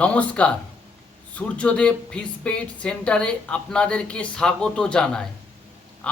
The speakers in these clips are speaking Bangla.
নমস্কার। সূর্যদেব বেট সেন্টারে আপনাদেরকে স্বাগত জানাই।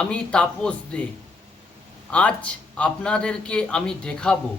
আমি তাপস দে। আজ আপনাদেরকে আমি দেখাবো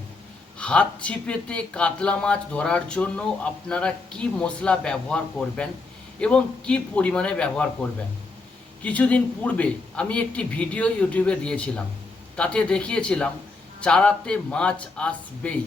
হাত ছিপেতে কাতলা মাছ ধরার জন্য আপনারা কি মশলা ব্যবহার করবেন এবং কি পরিমাণে ব্যবহার করবেন। কিছুদিন পূর্বে আমি একটি ভিডিও ইউটিউবে দিয়েছিলাম। তাতে দেখিয়েছিলাম চারাতে মাছ আসবেই।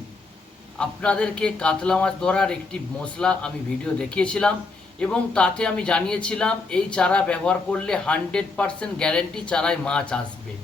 আপনাদেরকে কাতলা মাছ ধরার একটি মশলা আমি ভিডিও দেখিয়েছিলাম এবং তাতে আমি জানিয়েছিলাম এই চারা ব্যবহার করলে হান্ড্রেড পারসেন্ট গ্যারেন্টি চারায় মাছ আসবে।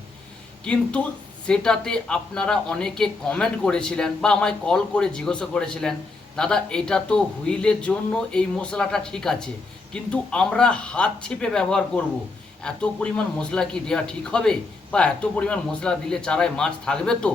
কিন্তু সেটাতে আপনারা অনেকে কমেন্ট করেছিলেন বা আমায় কল করে জিজ্ঞাসা করেছিলেন, দাদা, এটা তো হুইলের জন্য এই মশলাটা ঠিক আছে, কিন্তু আমরা হাত ছিপে ব্যবহার করব। এত পরিমাণ মশলা কি দেওয়া ঠিক হবে? বা এত পরিমাণ মশলা দিলে চারায় মাছ থাকবে তো?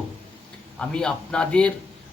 আমি আপনাদের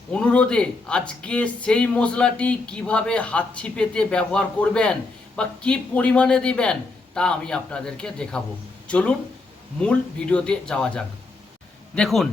অনুরোধে আজকে সেই মশলাটি কীভাবে হাত ছিপেতে ব্যবহার করবেন বা কি পরিমাণে দিবেন তা আমি আপনাদেরকে দেখাবো। চলুন মূল ভিডিওতে যাওয়া যাক। দেখুন,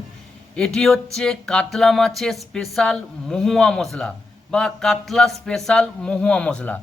এটি হচ্ছে কাতলা মাছের স্পেশাল মহুয়া মশলা বা কাতলা স্পেশাল মহুয়া মশলা।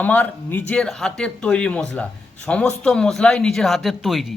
আমার নিজের হাতের তৈরি মশলা। সমস্ত মশলাই নিজের হাতের তৈরি।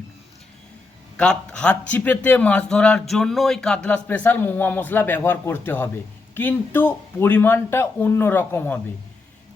কাত হাত চিপেতে মাছ ধরার জন্য ওই কাতলা স্পেশাল মহুয়া মশলা ব্যবহার করতে হবে। কিন্তু পরিমাণটা অন্য রকম হবে।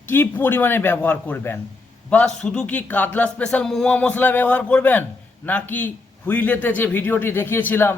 কি পরিমাণে ব্যবহার করবেন? বা শুধু কি কাতলা স্পেশাল মহুয়া মশলা ব্যবহার করবেন? নাকি হুইলেতে যে ভিডিওটি দেখিয়েছিলাম,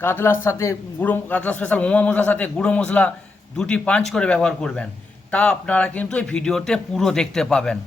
কাতলার সাথে গুঁড়ো, কাতলা স্পেশাল মহুয়া মশলার সাথে গুঁড়ো মশলা দুটি পাঁচ করে ব্যবহার করবেন, তা আপনারা কিন্তু এই ভিডিওতে পুরো দেখতে পাবেন।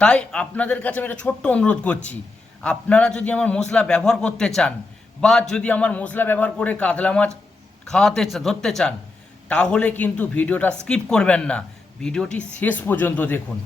তাই আপনাদের কাছে আমি একটা ছোট্ট অনুরোধ করছি আপনারা যদি আমার মশলা ব্যবহার করতে চান বা যদি আমার মশলা ব্যবহার করে কাতলা মাছ খাওয়াতে ধরতে চান, তাহলে কিন্তু ভিডিওটা স্কিপ করবেন না। ভিডিওটি শেষ পর্যন্ত দেখুন।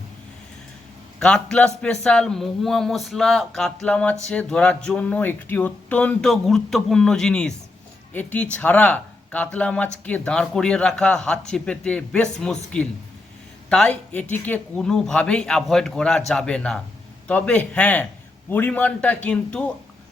কাতলা স্পেশাল মহুয়া মশলা কাতলা মাছে ধরার জন্য একটি অত্যন্ত গুরুত্বপূর্ণ জিনিস। এটি ছাড়া কাতলা মাছকে দাঁড় করিয়ে রাখা, হাত ছিপেতে বেশ মুশকিল। তাই এটিকে কোনোভাবেই অ্যাভয়েড করা যাবে না। তবে হ্যাঁ পরিমাণটা কিন্তু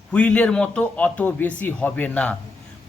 হুইলের মতো অত বেশি হবে না।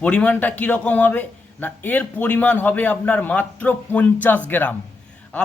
পরিমাণটা কীরকম হবে? না, এর পরিমাণ হবে আপনার মাত্র পঞ্চাশ গ্রাম।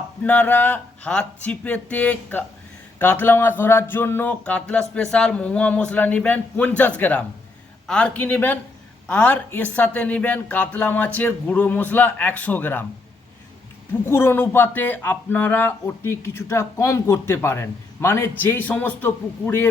আপনারা হাত ছিপেতে কাতলা মাছ ধরার জন্য কাতলা স্পেশাল মহুয়া মশলা নেবেন পঞ্চাশ গ্রাম। আর কি নেবেন? আর এর সাথে নেবেন কাতলা মাছের গুঁড়ো মশলা একশো গ্রাম। পুকুর অনুপাতে আপনারা ওটি কিছুটা কম করতে পারেন। মানে যেই সমস্ত পুকুরে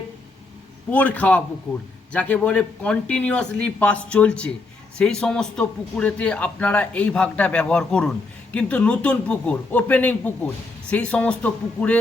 পোর খাওয়া পুকুর, যাকে বলে কন্টিনিউয়াসলি পাস চলছে। সেই সমস্ত পুকুরেতে আপনারা এই ভাগটা ব্যবহার করুন। কিন্তু নতুন পুকুর ওপেনিং পুকুর, সেই সমস্ত পুকুরে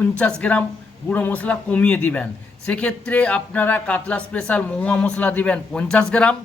উনচাশ গ্রাম গুঁড়ো মশলা কমিয়ে দিবেন। সেক্ষেত্রে আপনারা কাতলা স্পেশাল মহুয়া মশলা দিবেন পঞ্চাশ গ্রাম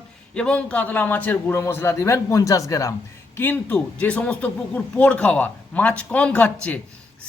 এবং কাতলা মাছের গুঁড়ো মশলা দিবেন পঞ্চাশ গ্রাম। কিন্তু যে সমস্ত পুকুর পোড় খাওয়া, মাছ কম খাচ্ছে,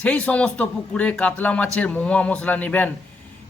সেই সমস্ত পুকুরে কাতলা মাছের মহুয়া মশলা নেবেন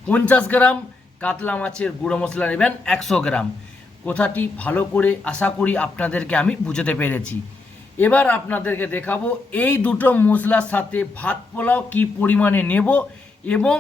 পঞ্চাশ গ্রাম কাতলা মাছের গুঁড়ো মশলা নেবেন একশো গ্রাম। কথাটি ভালো করে আশা করি আপনাদেরকে আমি বুঝতে পেরেছি। এবার আপনাদেরকে দেখাবো এই দুটো মশলার সাথে ভাত পোলাও কি পরিমাণে নেব এবং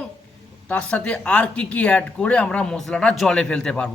তার সাথে আর কি কি অ্যাড করে আমরা মশলাটা জলে ফেলতে পারব।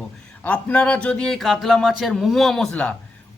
আপনারা যদি এই কাতলা মাছের মহুয়া মশলা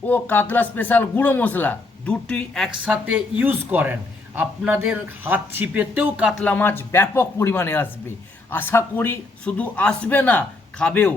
ও কাতলা স্পেশাল গুঁড়ো মশলা দুটি একসাথে ইউজ করেন আপনাদের হাত ছিপেতেও কাতলা মাছ ব্যাপক পরিমাণে আসবে। আশা করি শুধু আসবে না, খাবেও।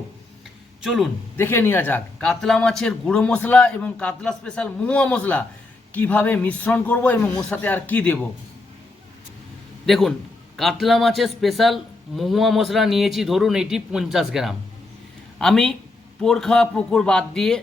চলুন, দেখে নেওয়া যাক, কাতলা মাছের গুঁড়ো মশলা এবং কাতলা স্পেশাল মহুয়া মশলা কীভাবে মিশ্রণ করব এবং ওর সাথে আর কি দেব? দেখুন, কাতলা মাছের স্পেশাল মহুয়া মশলা নিয়েছি, ধরুন এটি পঞ্চাশ গ্রাম। আমি পোর খাওয়া পুকুর বাদ দিয়ে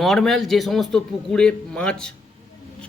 নর্মাল যে সমস্ত পুকুরে মাছ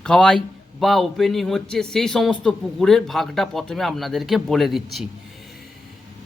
খাওয়াই বা ওপেনিং হচ্ছে, সেই সমস্ত পুকুরের ভাগটা প্রথমে আপনাদেরকে বলে দিচ্ছি।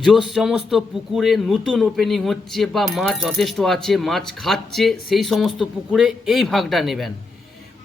যে সমস্ত পুকুরে নতুন ওপেনিং হচ্ছে বা মাছ যথেষ্ট আছে, মাছ খাচ্ছে, সেই সমস্ত পুকুরে এই ভাগটা নেবেন।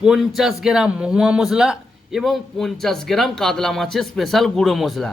পঞ্চাশ গ্রাম মহুয়া মশলা এবং পঞ্চাশ গ্রাম কাতলা মাছের স্পেশাল গুঁড়ো মশলা।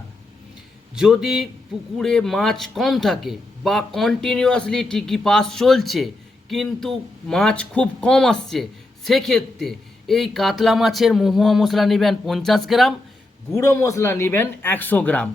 যদি পুকুরে মাছ কম থাকে বা কন্টিনিউয়াসলি ঠিকই পাস চলছে, কিন্তু মাছ খুব কম আসছে, সেক্ষেত্রে এই কাতলা মাছের মহুয়া মশলা নেবেন পঞ্চাশ গ্রাম, গুঁড়ো মশলা নেবেন একশো গ্রাম।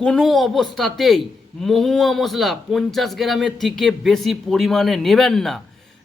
কোনো অবস্থাতেই মহুয়া মশলা পঞ্চাশ গ্রামের থেকে বেশি পরিমাণে নেবেন না।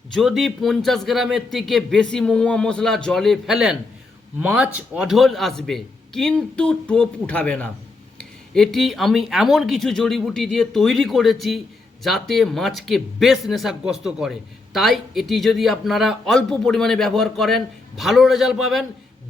যদি পঞ্চাশ গ্রামের থেকে বেশি মহুয়া মশলা জলে ফেলেন, মাছ অঢল আসবে, কিন্তু টোপ উঠাবে না। এটি আমি এমন কিছু জড়িবুটি দিয়ে তৈরি করেছি যাতে মাছকে বেশ নেশাগ্রস্ত করে। তাই এটি যদি আপনারা অল্প পরিমাণে ব্যবহার করেন, ভালো রেজাল্ট পাবেন।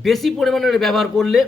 বেশি পরিমাণে ব্যবহার করলে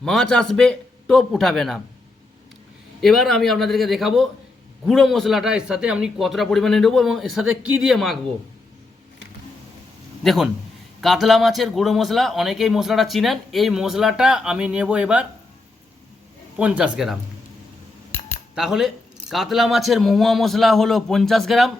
মাছ আসবে, টোপ উঠাবে না। এবার আমি আপনাদেরকে দেখাবো গুঁড়ো মশলাটা, এর সাথে আমি কতটা পরিমাণে নেব এবং এর সাথে কী দিয়ে মাখবো। দেখুন, কাতলা মাছের গুঁড়ো মশলা, অনেকেই মশলাটা চিনেন। এই মশলাটা আমি নেব এবার পঞ্চাশ গ্রাম। তাহলে কাতলা মাছের মহুয়া মশলা হলো পঞ্চাশ গ্রাম,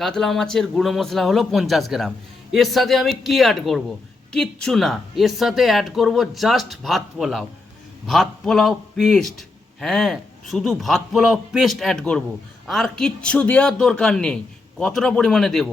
কাতলা মাছের গুঁড়ো মশলা হলো পঞ্চাশ গ্রাম। এর সাথে আমি কি অ্যাড করব? কিচ্ছু না। এর সাথে অ্যাড করব জাস্ট ভাত পোলাও। ভাত পোলাও পেস্ট হ্যাঁ শুধু ভাত পোলাও পেস্ট অ্যাড করব। আর কিচ্ছু দেওয়ার দরকার নেই। কতটা পরিমাণে দেব?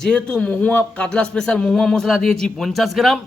যেহেতু মহুয়া, কাতলা স্পেশাল মহুয়া মশলা দিয়েছি পঞ্চাশ গ্রাম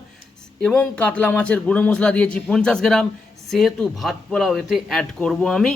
এবং কাতলা মাছের গুঁড়ো মশলা দিয়েছি পঞ্চাশ গ্রাম, সেহেতু ভাত পোলাও এতে অ্যাড করব আমি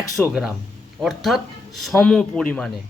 একশো গ্রাম। অর্থাৎ সম পরিমাণে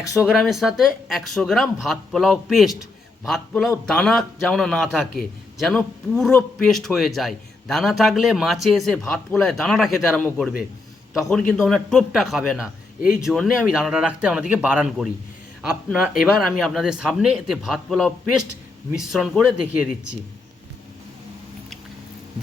একশো গ্রামের সাথে একশো গ্রাম ভাত পোলাও পেস্ট। ভাত পোলাও, দানা যেন না থাকে, যেন পুরো পেস্ট হয়ে যায়। দানা থাকলে মাছে এসে ভাত পোলায় দানাটা খেতে আরম্ভ করবে। তখন কিন্তু আপনার টোপটা খাবে না। এই জন্যে আমি দানাটা রাখতে আপনাদেরকে বারণ করি। আপনার এবার আমি আপনাদের সামনে এতে ভাত পোলাও পেস্ট মিশ্রণ করে দেখিয়ে দিচ্ছি।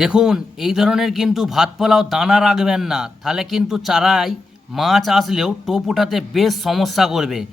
দেখুন, এই ধরনের কিন্তু ভাত পোলাও দানা রাখবেন না। তাহলে কিন্তু চারাই মাছ আসলেও টোপ ওঠাতে বেশ সমস্যা করবে।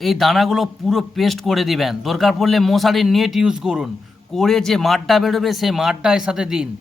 এই দানাগুলো পুরো পেস্ট করে দিবেন। দরকার পড়লে মশারির নেট ইউজ করুন। করে যে মাঠটা বেরোবে, সেই মাঠটা এর সাথে দিন।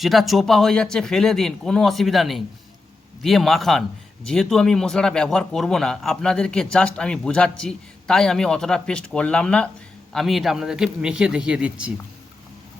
যেটা চোপা হয়ে যাচ্ছে, ফেলে দিন, কোনো অসুবিধা নেই। দিয়ে মাখান। যেহেতু আমি মশলাটা ব্যবহার করব না, আপনাদেরকে জাস্ট আমি বোঝাচ্ছি, তাই আমি অতটা পেস্ট করলাম না। আমি এটা আপনাদেরকে মেখে দেখিয়ে দিচ্ছি।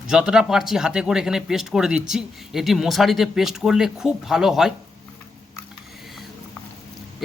যতটা পারছি হাতে করে এখানে পেস্ট করে দিচ্ছি। এটি মশারিতে পেস্ট করলে খুব ভালো হয়।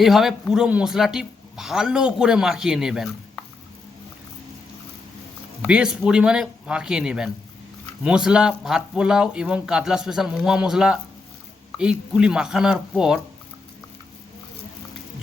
এইভাবে পুরো মশলাটি ভালো করে মাখিয়ে নেবেন। বেশ পরিমাণে মাখিয়ে নেবেন। মশলা, ভাত পোলাও এবং কাতলা স্পেশাল মহুয়া মশলা এইগুলি মাখানোর পর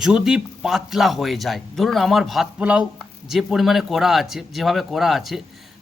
যদি পাতলা হয়ে যায়, ধরুন আমার ভাত পোলাও যে পরিমাণে করা আছে, যেভাবে করা আছে,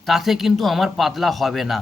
তাতে কিন্তু আমার পাতলা হবে না।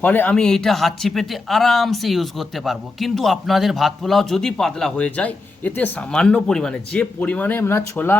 ফলে আমি এইটা হাত চিপেতে আরামসে ইউজ করতে পারব। কিন্তু আপনাদের ভাত পোলাও যদি পাতলা হয়ে যায় এতে সামান্য পরিমাণে, যে পরিমাণে আপনার ছোলা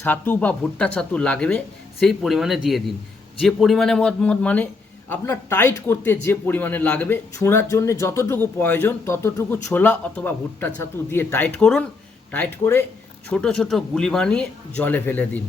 ছাতু বা ভুট্টা ছাতু লাগবে, সেই পরিমাণে দিয়ে দিন। যে পরিমাণে মত মত মানে আপনার টাইট করতে যে পরিমাণে লাগবে, ছোঁড়ার জন্য যতটুকু প্রয়োজন, ততটুকু ছোলা অথবা ভুট্টা ছাতু দিয়ে টাইট করুন। টাইট করে ছোট ছোট গুলি বানিয়ে জলে ফেলে দিন।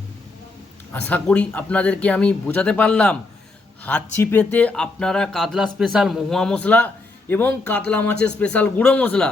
আশা করি আপনাদেরকে আমি বোঝাতে পারলাম। হাত ছিপেতে আপনারা কাতলা স্পেশাল মহুয়া মশলা এবং কাতলা মাছের স্পেশাল গুঁড়ো মশলা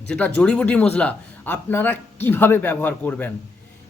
যেটা জড়িবুটি মশলা, আপনারা কীভাবে ব্যবহার করবেন?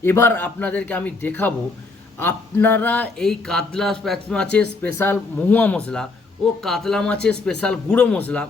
এবার আপনাদেরকে আমি দেখাবো, আপনারা এই কাতলা মাছের স্পেশাল মহুয়া মশলা ও কাতলা মাছের স্পেশাল গুঁড়ো মশলা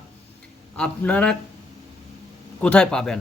আপনারা কোথায় পাবেন?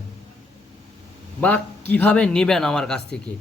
বা কীভাবে নেবেন আমার কাছ থেকে?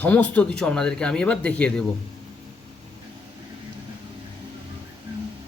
সমস্ত কিছু আপনাদেরকে আমি এবার দেখিয়ে দেব।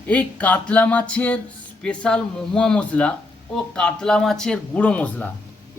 এই কাতলা মাছের স্পেশাল মহুয়া মশলা ও কাতলা মাছের গুঁড়ো মশলা।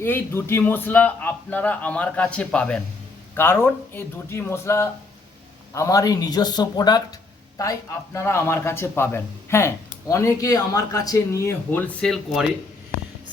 এই দুটি মশলা আপনারা আমার কাছে পাবেন। কারণ এই দুটি মশলা আমারই নিজস্ব প্রোডাক্ট তাই আপনারা আমার কাছে পাবেন। হ্যাঁ অনেকে আমার কাছে নিয়ে হোলসেল করে।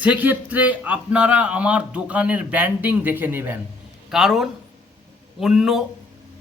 সেক্ষেত্রে আপনারা আমার দোকানের ব্র্যান্ডিং দেখে নেবেন। কারণ অন্য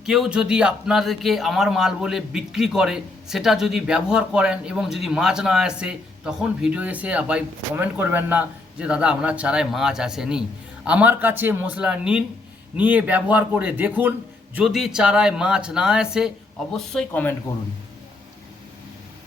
কেউ যদি আপনাদেরকে আমার মাল বলে বিক্রি করে, সেটা যদি ব্যবহার করেন এবং যদি মাছ না আসে, তখন ভিডিও এসে আবার কমেন্ট করবেন না যে, দাদা, আপনার চারায় মাছ আসেনি। আমার কাছে মশলা নিন, নিয়ে ব্যবহার করে দেখুন। যদি চারায় মাছ না আসে, অবশ্যই কমেন্ট করুন।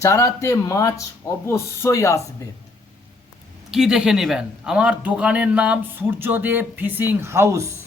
চারাতে মাছ অবশ্যই আসবে। কি দেখে নেবেন? আমার দোকানের নাম সূর্যদেব ফিশিং হাউস।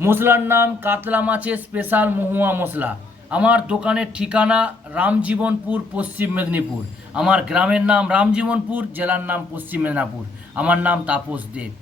মশলার নাম কাতলা মাছের স্পেশাল মহুয়া মশলা। আমার দোকানের ঠিকানা রামজীবনপুর, পশ্চিম মেদিনীপুর। আমার গ্রামের নাম রামজীবনপুর, জেলার নাম পশ্চিম মেদিনীপুর। আমার নাম তাপস দেব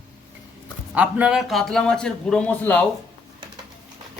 আপনারা কাতলা মাছের গুঁড়ো মশলাও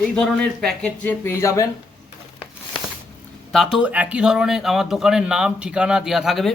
এই ধরনের প্যাকেটে পেয়ে যাবেন। তাতেও একই ধরনের আমার দোকানের নাম, ঠিকানা দেওয়া থাকবে।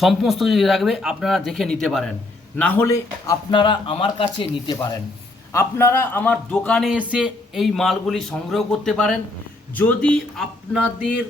সমস্ত কিছু রাখবে আপনারা দেখে নিতে পারেন। না হলে আপনারা আমার কাছে নিতে পারেন। আপনারা আমার দোকানে এসে এই মালগুলি সংগ্রহ করতে পারেন। যদি আপনাদের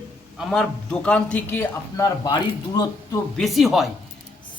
আমার দোকান থেকে আপনার বাড়ির দূরত্ব বেশি হয়,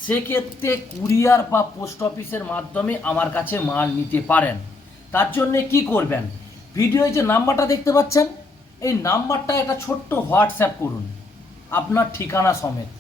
সেক্ষেত্রে কুরিয়ার বা পোস্ট অফিসের মাধ্যমে আমার কাছে মাল নিতে পারেন। তার জন্যে কি করবেন? ভিডিওয় যে নাম্বারটা দেখতে পাচ্ছেন? এই নাম্বারটা একটা ছোট্ট হোয়াটসঅ্যাপ করুন। আপনার ঠিকানা সমেত।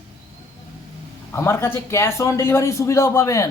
আমার কাছে ক্যাশ অন ডেলিভারি সুবিধাও পাবেন।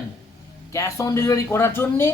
ক্যাশ অন ডেলিভারি করার জন্যে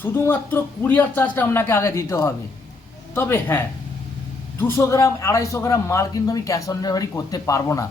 শুধুমাত্র কুরিয়ার চার্জটা আপনাকে আগে দিতে হবে। তবে হ্যাঁ দুশো গ্রাম, আড়াইশো গ্রাম মাল কিন্তু আমি ক্যাশ অন ডেলিভারি করতে পারব না।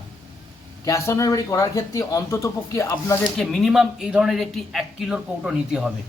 ক্যাশ অন ডেলিভারি করার ক্ষেত্রে অন্ততপক্ষে আপনাদেরকে মিনিমাম এই ধরনের একটি এক কিলোর কৌটো নিতে হবে।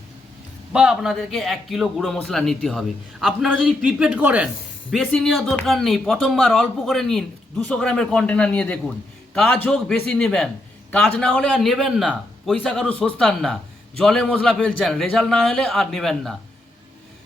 বা আপনাদেরকে এক কিলো গুঁড়ো মশলা নিতে হবে। আপনারা যদি প্রিপেড করেন, বেশি নেওয়ার দরকার নেই। প্রথমবার অল্প করে নিন, দুশো গ্রামের কন্টেনার নিয়ে দেখুন। কাজ হোক, বেশি নেবেন। কাজ না হলে আর নেবেন না, পয়সা কারও সস্তান না, জলে মশলা ফেলছেন, রেজাল্ট না হলে আর নেবেন না।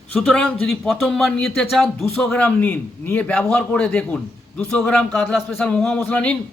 সুতরাং যদি প্রথমবার নিতে চান, দুশো গ্রাম নিন, নিয়ে ব্যবহার করে দেখুন। দুশো গ্রাম কাতলা স্পেশাল মহা মশলা নিন,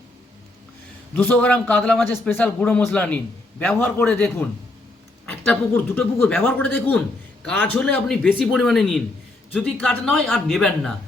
দুশো গ্রাম কাতলা মাছের স্পেশাল গুঁড়ো মশলা নিন, ব্যবহার করে দেখুন। একটা পুকুর, দুটো পুকুর, ব্যবহার করে দেখুন। কাজ হলে আপনি বেশি পরিমাণে নিন। যদি কাজ নয়, আর নেবেন না।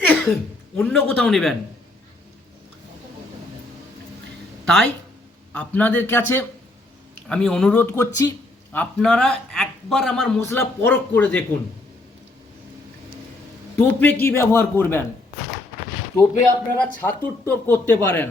অন্য কোথাও নেবেন। তাই আপনাদের কাছে আমি অনুরোধ করছি, আপনারা একবার আমার মশলা পরখ করে দেখুন। টোপে কি ব্যবহার করবেন? টোপে আপনারা ছাতুর টোপ করতে পারেন।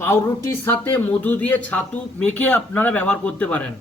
পাউরুটির সাথে মধু দিয়ে ছাতু মেখে আপনারা ব্যবহার করতে পারেন।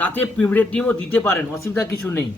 তাতে পিঁপড়ের ডিমও দিতে পারেন, অসুবিধা কিছু নেই।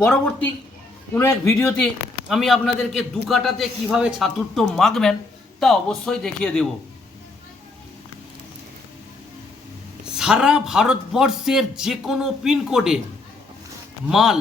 পরবর্তী কোনো এক ভিডিওতে আমি আপনাদেরকে দু কাটাতে কীভাবে ছাতুর মাখবেন তা অবশ্যই দেখিয়ে দেব। সারা ভারতবর্ষের যে কোনো পিনকোডে মাল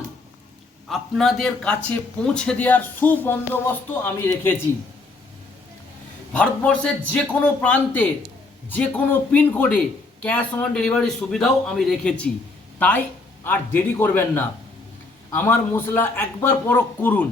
আপনাদের কাছে পৌঁছে দেওয়ার সুবন্দোবস্ত আমি রেখেছি। ভারতবর্ষের যে কোনো প্রান্তে যে কোনো পিনকোডে ক্যাশ অন ডেলিভারির সুবিধাও আমি রেখেছি। তাই আর দেরি করবেন না। আমার মশলা একবার পরখ করুন।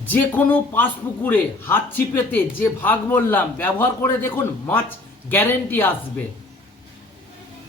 যে কোনো পাশ পুকুরে হাত ছিপেতে যে ভাগ বললাম, ব্যবহার করে দেখুন মাছ গ্যারেন্টি আসবে।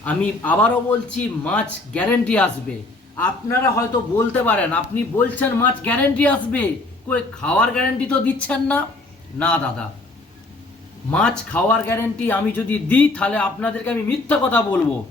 আমি আবারও বলছি, মাছ গ্যারেন্টি আসবে। আপনারা হয়তো বলতে পারেন, আপনি বলছেন মাছ গ্যারেন্টি আসবে। কই, খাওয়ার গ্যারেন্টি তো দিচ্ছেন না? না, দাদা। মাছ খাওয়ার গ্যারেন্টি আমি যদি দিই, তাহলে আপনাদেরকে আমি মিথ্যা কথা বলব।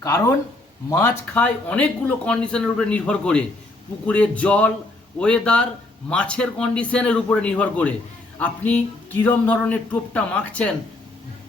কারণ, মাছ খায় অনেকগুলো কন্ডিশনের উপরে নির্ভর করে। পুকুরের জল ওয়েদার মাছের কন্ডিশনের উপরে নির্ভর করে। আপনি কীরম ধরনের টোপটা মাখছেন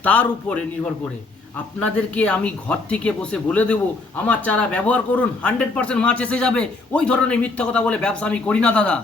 তার উপরে নির্ভর করে। আপনাদেরকে আমি ঘর থেকে বসে বলে দেব, আমার চারা ব্যবহার করুন হান্ড্রেড পার্সেন্ট মাছ এসে যাবে। ওই ধরনের মিথ্যা কথা বলে ব্যবসা আমি করি না, দাদা।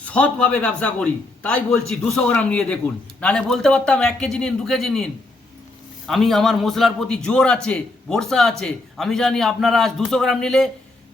সৎভাবে ব্যবসা করি, তাই বলছি দুশো গ্রাম নিয়ে দেখুন। নাহলে বলতে পারতাম এক কেজি নিন, দু কেজি নিন। আমি, আমার মশলার প্রতি জোর আছে, ভরসা আছে। আমি জানি আপনারা আজ দুশো গ্রাম নিলে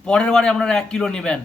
পরের বারে আপনারা এক কিলো নেবেন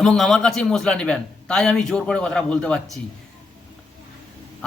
এবং আমার কাছেই মশলা নেবেন। তাই আমি জোর করে কথাটা বলতে পারছি।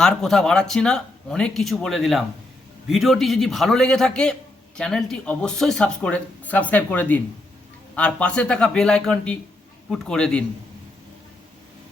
আর কোথাও বাড়াচ্ছি না, অনেক কিছু বলে দিলাম। ভিডিওটি যদি ভালো লেগে থাকে, চ্যানেলটি অবশ্যই সাবস করে সাবস্ক্রাইব করে দিন। আর পাশে থাকা বেল আইকনটি পুট করে দিন।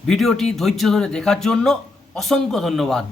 ভিডিওটি ধৈর্য ধরে দেখার জন্য অসংখ্য ধন্যবাদ।